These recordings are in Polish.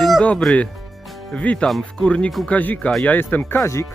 Dzień dobry. Witam w kurniku Kazika. Ja jestem Kazik.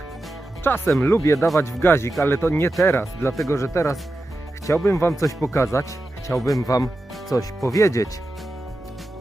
Czasem lubię dawać w gazik, ale to nie teraz, dlatego że teraz chciałbym Wam coś pokazać, chciałbym Wam coś powiedzieć.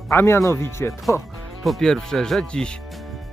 A mianowicie to po pierwsze, że dziś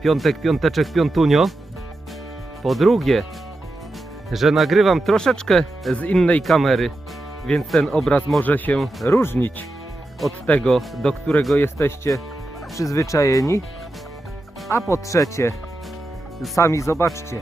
piątek, piąteczek, piątunio. Po drugie, że nagrywam troszeczkę z innej kamery, więc ten obraz może się różnić od tego, do którego jesteście przyzwyczajeni. A po trzecie, sami zobaczcie,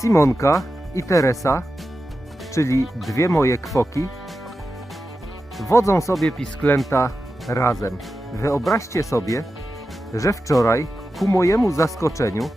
Simonka i Teresa, czyli dwie moje kwoki, wodzą sobie pisklęta razem. Wyobraźcie sobie, że wczoraj, ku mojemu zaskoczeniu,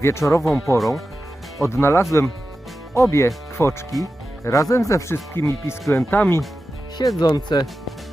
wieczorową porą odnalazłem obie kwoczki razem ze wszystkimi pisklętami siedzące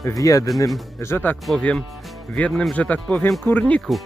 w jednym, że tak powiem, w jednym, że tak powiem, kurniku.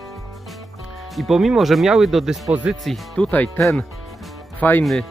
I pomimo, że miały do dyspozycji tutaj ten fajny,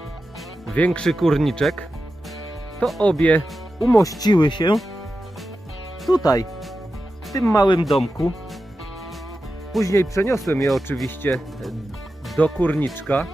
większy kurniczek, to obie umościły się tutaj, w tym małym domku. Później przeniosłem je oczywiście do kurniczka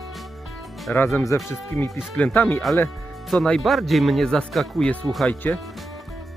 razem ze wszystkimi pisklętami, ale co najbardziej mnie zaskakuje, słuchajcie,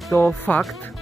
to fakt,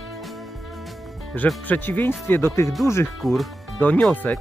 że w przeciwieństwie do tych dużych kur, do niosek,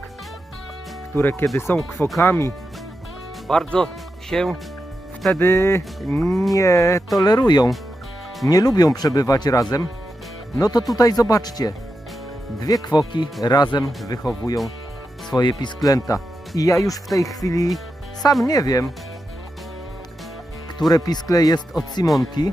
które kiedy są kwokami, bardzo się wtedy nie tolerują, nie lubią przebywać razem, no to tutaj zobaczcie, dwie kwoki razem wychowują swoje pisklęta. I ja już w tej chwili sam nie wiem, które piskle jest od Simonki,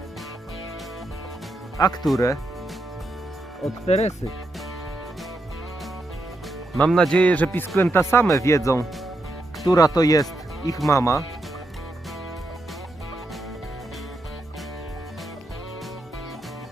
a które od Teresy. Mam nadzieję, że pisklęta same wiedzą, która to jest ich mama.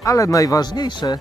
Ale najważniejsze,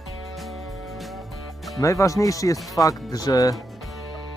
najważniejszy jest fakt, że,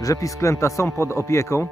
że pisklęta są pod opieką.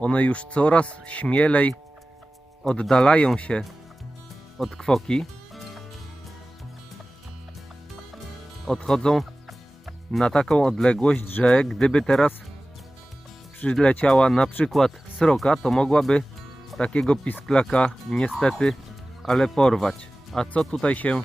One już coraz śmielej oddalają się od kwoki. Odchodzą na taką odległość, że gdyby teraz przyleciała na przykład sroka, to mogłaby takiego pisklaka niestety, ale porwać. A co tutaj się,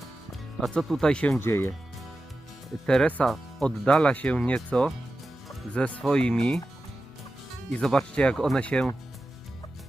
a co tutaj się dzieje? Teresa oddala się nieco ze swoimi i zobaczcie jak one się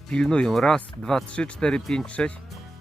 pilnują. Raz, dwa, trzy, cztery, pięć, sześć,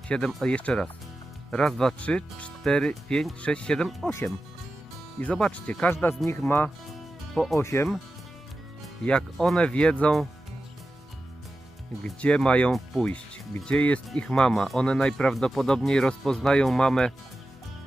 siedem, a jeszcze raz. Raz, dwa, trzy, cztery, pięć, sześć, siedem, osiem. I zobaczcie, każda z nich ma po osiem. Jak one wiedzą, gdzie mają pójść, gdzie jest ich mama. One najprawdopodobniej rozpoznają mamę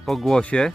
po głosie.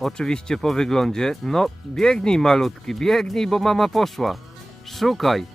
Oczywiście po wyglądzie. No, biegnij malutki, biegnij, bo mama poszła. Szukaj.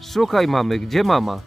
Szukaj mamy, gdzie mama?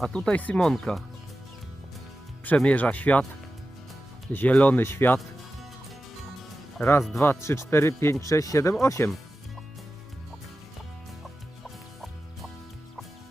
A tutaj Simonka. Przemierza świat. Zielony świat. Raz, dwa, trzy, cztery, pięć, sześć, siedem, osiem.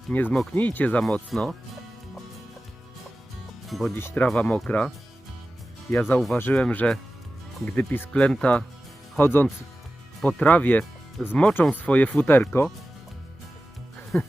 Nie zmoknijcie za mocno, bo dziś trawa mokra. Ja zauważyłem, że gdy pisklęta chodząc po trawie zmoczą swoje futerko,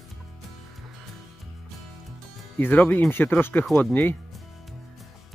i zrobi im się troszkę chłodniej,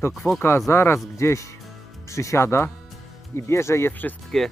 to kwoka zaraz gdzieś przysiada i bierze je wszystkie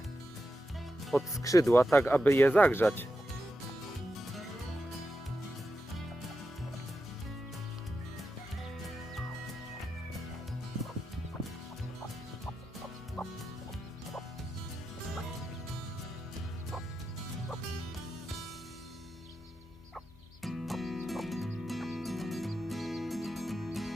pod skrzydła, tak aby je zagrzać.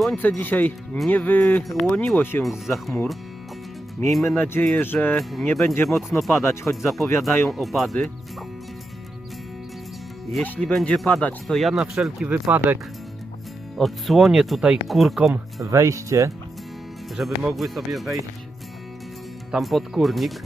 Słońce dzisiaj nie wyłoniło się z za chmur. Miejmy nadzieję, że nie będzie mocno padać, choć zapowiadają opady. Jeśli będzie padać, to ja na wszelki wypadek odsłonię tutaj kurkom wejście, żeby mogły sobie wejść tam pod kurnik.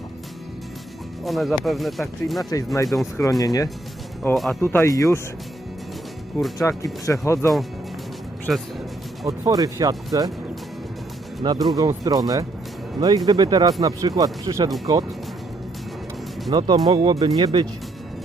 One zapewne tak czy inaczej znajdą schronienie. O, a tutaj już kurczaki przechodzą przez otwory w siatce na drugą stronę. No i gdyby teraz na przykład przyszedł kot, no to mogłoby nie być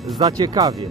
za ciekawie.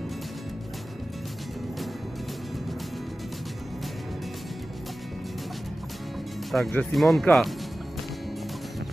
Także Simonka,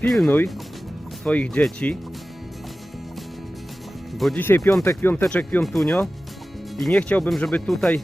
pilnuj swoich dzieci, bo dzisiaj piątek, piąteczek, piątunio i nie chciałbym, żeby tutaj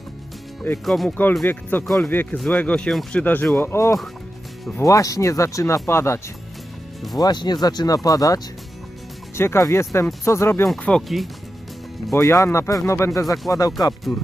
komukolwiek cokolwiek złego się przydarzyło. Och, właśnie zaczyna padać. Właśnie zaczyna padać. Ciekaw jestem, co zrobią kwoki, bo ja na pewno będę zakładał kaptur.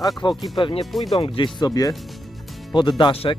A kwoki pewnie pójdą gdzieś sobie pod daszek.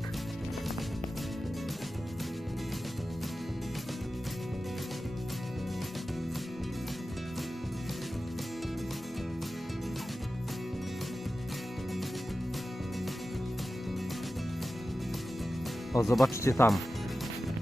O, zobaczcie tam.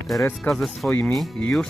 Tereska ze swoimi już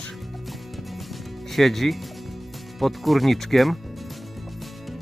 siedzi pod kurniczkiem,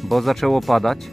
bo zaczęło padać.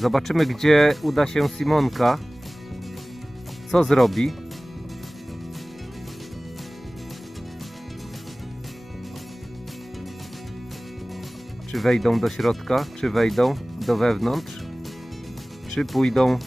Zobaczymy, gdzie uda się Simonka. Co zrobi? Czy wejdą do środka, czy wejdą do wewnątrz, czy pójdą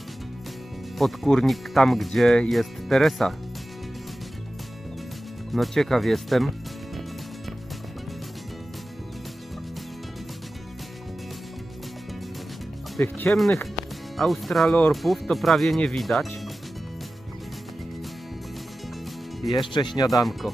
pod kurnik tam, gdzie jest Teresa. No ciekaw jestem. Tych ciemnych australorpów to prawie nie widać. Jeszcze śniadanko.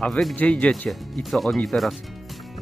A wy gdzie idziecie? I co oni teraz?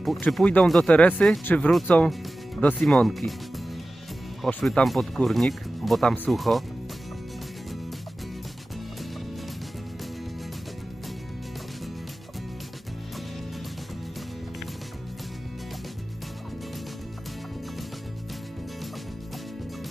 Pu- Czy pójdą do Teresy, czy wrócą do Simonki? Poszły tam pod kurnik, bo tam sucho.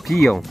Piją.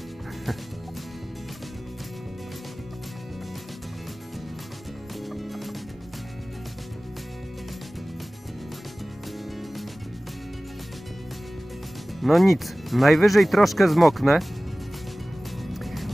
No nic, najwyżej troszkę zmoknę.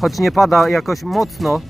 Choć nie pada jakoś mocno.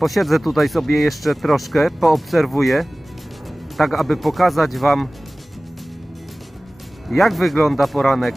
Posiedzę tutaj sobie jeszcze troszkę, poobserwuję, tak aby pokazać Wam, jak wygląda poranek.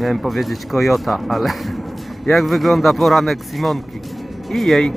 Miałem powiedzieć Kojota, ale jak wygląda poranek Simonki i jej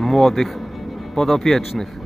młodych podopiecznych.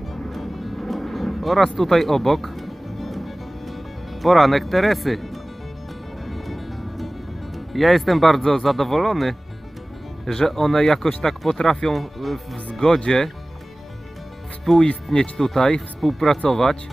Oraz tutaj obok poranek Teresy. Ja jestem bardzo zadowolony, że one jakoś tak potrafią y, w zgodzie współistnieć tutaj, współpracować,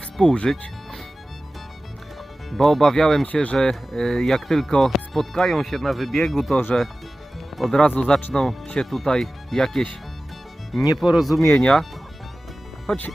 współżyć. Bo obawiałem się, że y, jak tylko spotkają się na wybiegu, to że od razu zaczną się tutaj jakieś nieporozumienia. Choć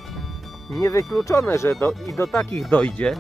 niewykluczone, że do, i do takich dojdzie.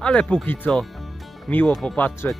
Ale póki co miło popatrzeć,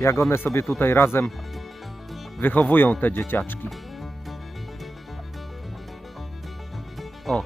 jak one sobie tutaj razem wychowują te dzieciaczki. O!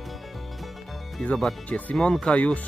I zobaczcie, Simonka już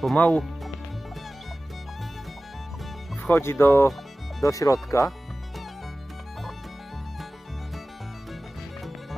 pomału wchodzi do, do środka.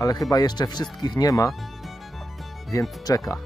ale chyba jeszcze wszystkich nie ma, więc czeka.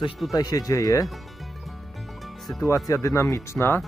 Coś tutaj się dzieje. Sytuacja dynamiczna.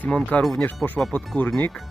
Simonka również poszła pod kurnik.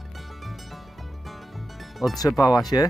Otrzepała się.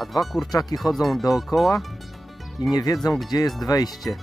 A dwa kurczaki chodzą dookoła i nie wiedzą, gdzie jest wejście.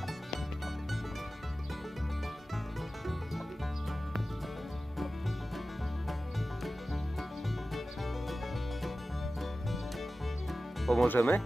Pomożemy?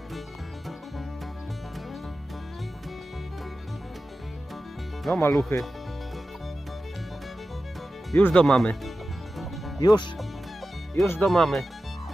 No maluchy. Już do mamy. Już. Już do mamy.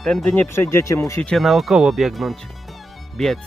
Tędy nie przejdziecie, musicie naokoło biegnąć. Biec.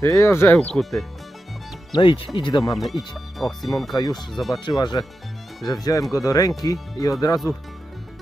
Ty orzełku ty. No idź, idź do mamy, idź. O, Simonka już zobaczyła, że, że wziąłem go do ręki i od razu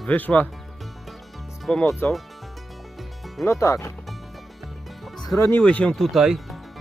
wyszła z pomocą. No tak. Schroniły się tutaj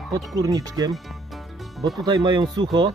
pod kurniczkiem, bo tutaj mają sucho.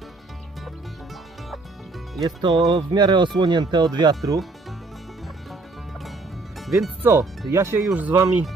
Jest to w miarę osłonięte od wiatru. Więc co? Ja się już z wami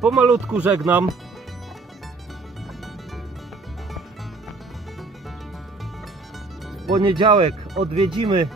pomalutku żegnam. W poniedziałek odwiedzimy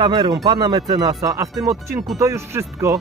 kamerą pana mecenasa, a w tym odcinku to już wszystko.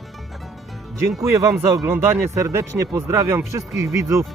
Dziękuję wam za oglądanie, serdecznie pozdrawiam wszystkich widzów.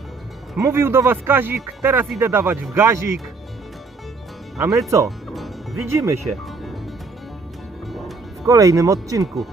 Mówił do was Kazik, teraz idę dawać w gazik. A my co? Widzimy się w kolejnym odcinku.